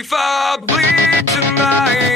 if I bleed tonight.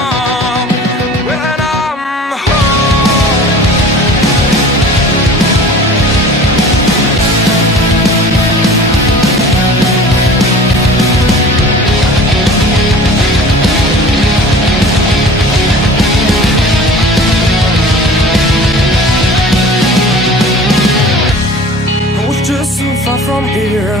from here.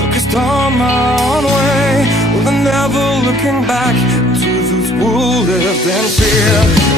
Focused on my own way. With well, never looking back To this world lived in fear.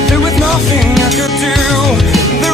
There was nothing I could do.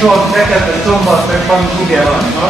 sor, szekete, szombat, meg valami kugél van, no?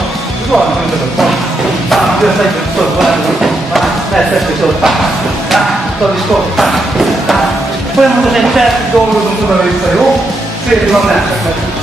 Van, mint ez a pont. Pá, jössz egyben, tudod, valami. Pá, lehet ezt hogy ott. Pá, pá, tudod is ott. Pá, pá. Folyamatosan egy percig dolgozunk oda-vissza, jó? Szép labdát, mert